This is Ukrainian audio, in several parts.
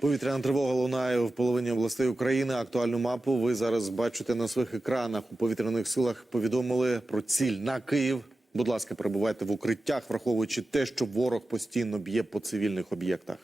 Повітряна тривога лунає в половині областей України. Актуальну мапу ви зараз бачите на своїх екранах. У повітряних силах повідомили про ціль на Київ. Будь ласка, перебувайте в укриттях, враховуючи те, що ворог постійно б'є по цивільних об'єктах.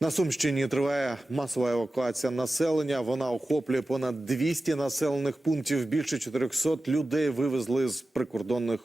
На Сумщині триває масова евакуація населення. Вона охоплює понад 200 населених пунктів. Більше 400 людей вивезли з прикордонних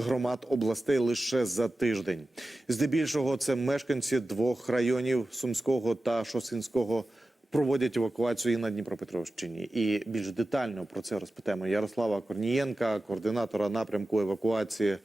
громад областей лише за тиждень. Здебільшого це мешканці двох районів Сумського та Шосинського. Проводять евакуацію і на Дніпропетровщині. І більш детально про це розпитаємо Ярослава Корнієнка, координатора напрямку евакуації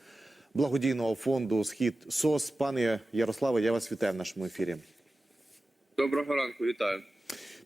благодійного фонду Схід СОС. Пане Ярославе, я вас вітаю в нашому ефірі. Доброго ранку, вітаю.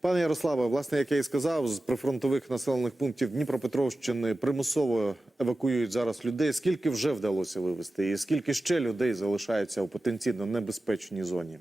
Пане Ярославе, власне, як я і сказав, з прифронтових населених пунктів Дніпропетровщини примусово евакуюють зараз людей. Скільки вже вдалося вивезти, і скільки ще людей залишаються у потенційно небезпечній зоні?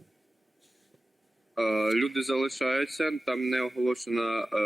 Е, Люди залишаються. Там не оголошена е,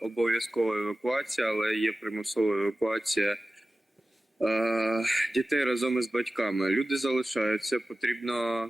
обов'язкова евакуація, але є примусова евакуація е, дітей разом із батьками. Люди залишаються. Потрібно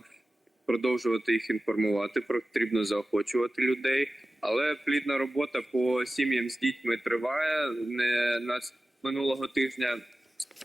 продовжувати їх інформувати. Потрібно заохочувати людей. Але плідна робота по сім'ям з дітьми триває. Не нас минулого тижня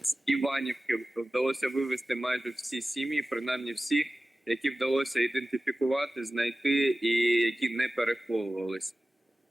з Іванівки вдалося вивезти майже всі сім'ї, принаймні всі, які вдалося ідентифікувати, знайти і які не переховувались.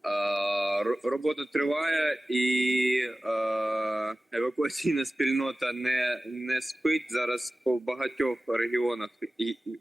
А, Робота триває, і евакуаційна спільнота не, не спить. Зараз по багатьох регіонах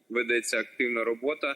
ведеться активна робота.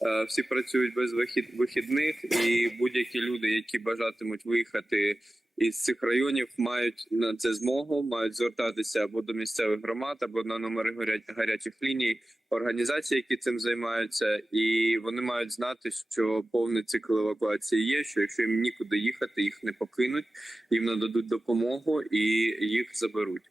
Е, Всі працюють без вихід, вихідних, і будь-які люди, які бажатимуть виїхати із цих районів, мають на це змогу, мають звертатися або до місцевих громад, або на номери гаря- гарячих ліній організацій, які цим займаються, і вони мають знати, що повний цикл евакуації є. Що якщо їм нікуди їхати, їх не покинуть, їм нададуть допомогу і їх заберуть.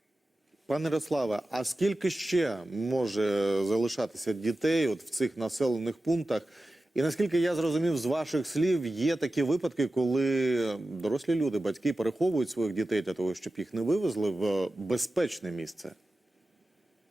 Пане Ярославе, а скільки ще може залишатися дітей от в цих населених пунктах? І наскільки я зрозумів з ваших слів, є такі випадки, коли дорослі люди, батьки переховують своїх дітей для того, щоб їх не вивезли в безпечне місце.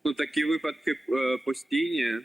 Ну такі випадки е, постійні. Е,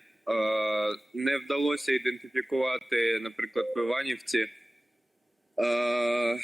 Не вдалося ідентифікувати, наприклад, в Іванівці. Е,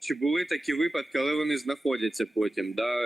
Чи були такі випадки, але вони знаходяться потім. Да?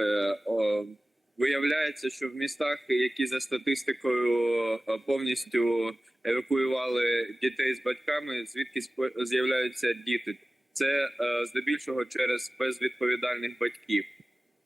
Виявляється, що в містах, які за статистикою е, повністю евакуювали дітей з батьками, звідки з'являються діти. Це е, здебільшого через безвідповідальних батьків.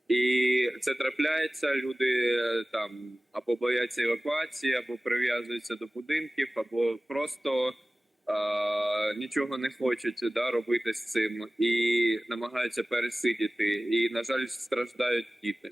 І це трапляється. Люди е, там або бояться евакуації, або прив'язуються до будинків, або просто е, нічого не хочуть да, робити з цим і намагаються пересидіти. І, на жаль, страждають діти.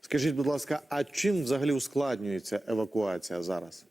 Скажіть, будь ласка, а чим взагалі ускладнюється евакуація зараз?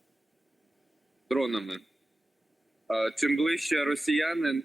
дронами. Чим ближче росіяни е,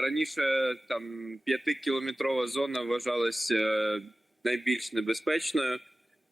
раніше там п'ятикілометрова зона вважалась е, найбільш небезпечною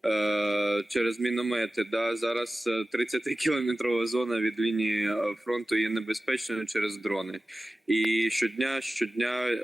е, через міномети. Да зараз 30-кілометрова зона від лінії фронту є небезпечною через дрони. І щодня, щодня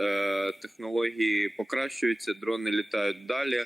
технології покращуються, дрони літають далі,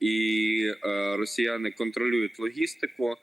і е, росіяни контролюють логістику.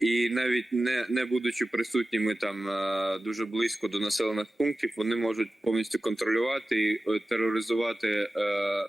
І навіть не, не будучи присутніми там е, дуже близько до населених пунктів, вони можуть повністю контролювати і е, тероризувати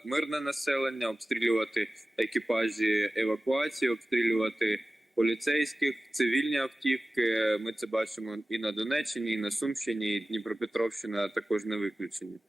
мирне населення, обстрілювати екіпажі евакуації, обстрілювати поліцейських, цивільні автівки. Ми це бачимо і на Донеччині, і на Сумщині, і Дніпропетровщина також не виключені.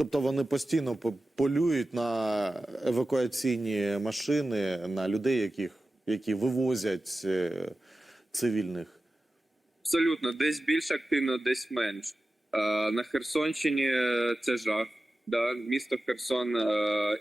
Тобто вони постійно по- полюють на евакуаційні машини, на людей, яких які вивозять е, цивільних. Абсолютно, десь більш активно, десь менш. Е, На Херсонщині е, це жах. Да, місто Херсон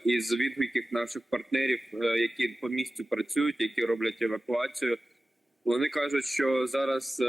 із відгуків наших партнерів, які по місцю працюють, які роблять евакуацію. Вони кажуть, що зараз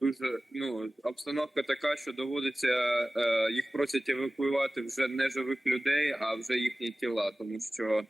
дуже ну обстановка така, що доводиться е, їх просять евакуювати вже не живих людей, а вже їхні тіла, тому що е,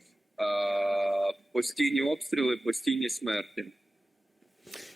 постійні обстріли, постійні смерті.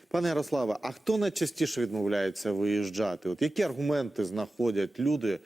Пане Ярославе, а хто найчастіше відмовляється виїжджати? От які аргументи знаходять люди,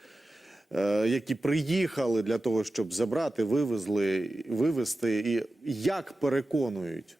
е, які приїхали для того, щоб забрати, вивезли, вивезти, і як переконують?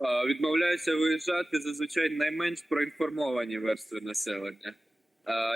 Відмовляються виїжджати зазвичай найменш проінформовані верстви населення.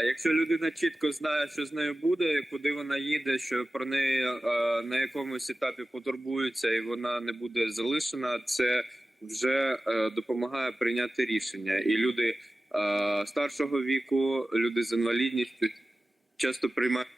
Якщо людина чітко знає, що з нею буде, куди вона їде, що про неї на якомусь етапі потурбуються, і вона не буде залишена, це вже е, допомагає прийняти рішення. І люди старшого віку, люди з інвалідністю часто приймають.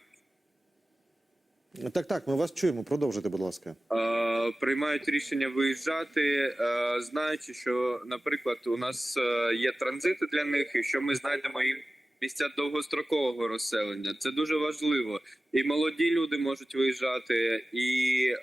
Так, так, ми вас чуємо. Продовжуйте, будь ласка. Е, приймають рішення виїжджати, е, знаючи, що, наприклад, у нас е, є транзити для них, і що ми знайдемо їм місця довгострокового розселення. Це дуже важливо. І молоді люди можуть виїжджати, і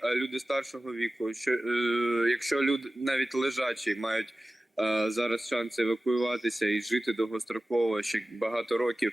е, люди старшого віку. Що е, якщо люди навіть лежачі мають. е, Зараз шанс евакуюватися і жити довгостроково ще багато років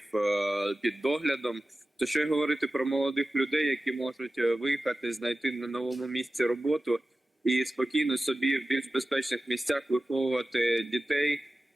під доглядом. То що й говорити про молодих людей, які можуть е, виїхати, знайти на новому місці роботу і спокійно собі в більш безпечних місцях виховувати дітей,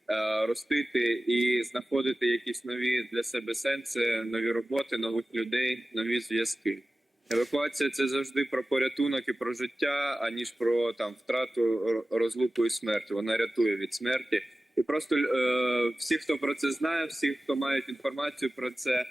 е, ростити і знаходити якісь нові для себе сенси, нові роботи, нових людей, нові зв'язки. Евакуація це завжди про порятунок і про життя, аніж про там втрату розлуку і смерть. Вона рятує від смерті. І просто е, всі, хто про це знає, всі, хто мають інформацію про це,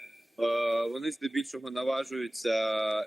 вони здебільшого наважуються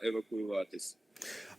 евакуюватись.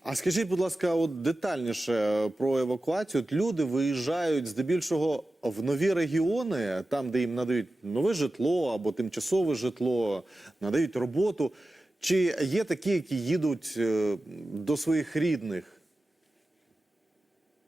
А скажіть, будь ласка, от детальніше про евакуацію. От люди виїжджають здебільшого в нові регіони, там, де їм надають нове житло або тимчасове житло, надають роботу. Чи є такі, які їдуть е, до своїх рідних?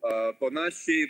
Е, По нашій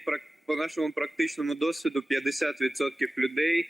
по нашому практичному досвіду 50% людей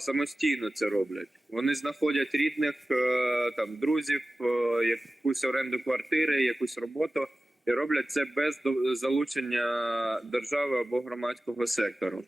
самостійно це роблять. Вони знаходять рідних е, там друзів, е, якусь оренду квартири, якусь роботу і роблять це без залучення держави або громадського сектору.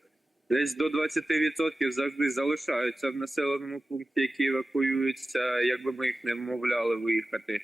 Десь до 20% завжди залишаються в населеному пункті, які евакуюються, якби ми їх не вмовляли виїхати.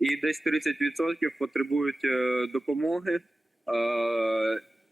І десь 30% потребують е, допомоги.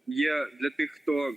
Є для тих, хто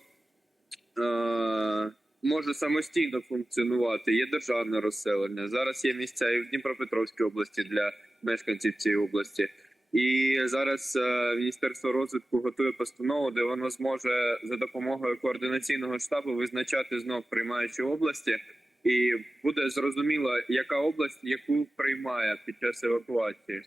може самостійно функціонувати, є державне розселення. Зараз є місця і в Дніпропетровській області для мешканців цієї області. І зараз е, Міністерство розвитку готує постанову, де воно зможе за допомогою координаційного штабу визначати знов приймаючі області, і буде зрозуміло, яка область яку приймає під час евакуації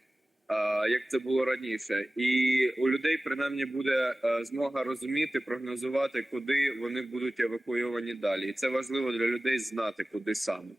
як це було раніше, і у людей принаймні буде е, змога розуміти, прогнозувати, куди вони будуть евакуйовані далі. І це важливо для людей знати, куди саме.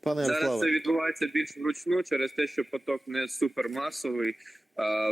Пане Зараз це відбувається більш вручну через те, що поток не супермасовий.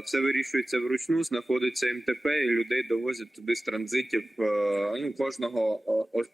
Все вирішується вручну, знаходиться МТП, і людей довозять туди з транзитів е, ну, кожного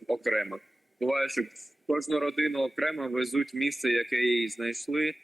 окремо. Буває, що кожну родину окремо везуть місце, яке її знайшли.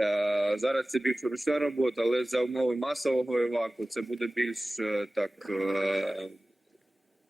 Е, Зараз це більш ручна робота, але за умови масового еваку це буде більш е, так е,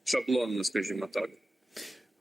шаблонно, скажімо так.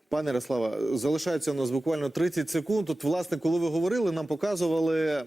пане Ярославе, залишається у нас буквально 30 секунд. От, власне, коли ви говорили, нам показували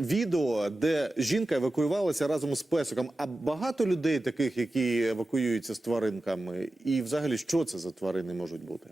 відео, де жінка евакуювалася разом з песиком. А багато людей таких, які евакуюються з тваринками, і взагалі що це за тварини можуть бути?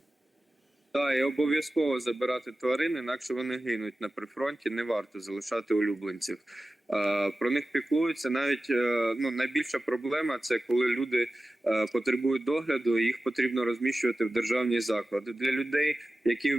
Так, і обов'язково забирати тварин, інакше вони гинуть на прифронті. Не варто залишати улюбленців. Е, Про них піклуються. Навіть е, ну найбільша проблема це коли люди е, потребують догляду. Їх потрібно розміщувати в державні заклади для людей, які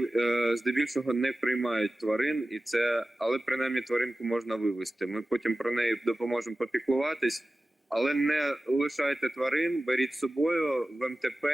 здебільшого не приймають тварин, і це але принаймні тваринку можна вивезти. Ми потім про неї допоможемо попіклуватись. Але не лишайте тварин, беріть з собою в МТП,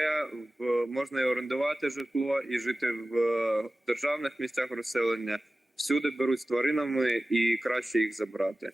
в можна і орендувати житло і жити в е, державних місцях розселення. Всюди беруть з тваринами і краще їх забрати.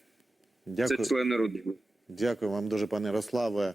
Дякую. Це члени родини. Дякую вам дуже, пане Ярославе,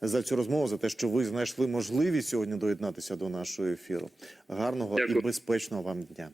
за цю розмову, за те, що ви знайшли можливість сьогодні доєднатися до нашого ефіру. Гарного Дякую. і безпечного вам дня.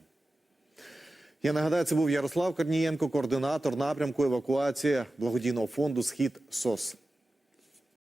Я нагадаю, це був Ярослав Корнієнко, координатор напрямку евакуації благодійного фонду Схід СОС.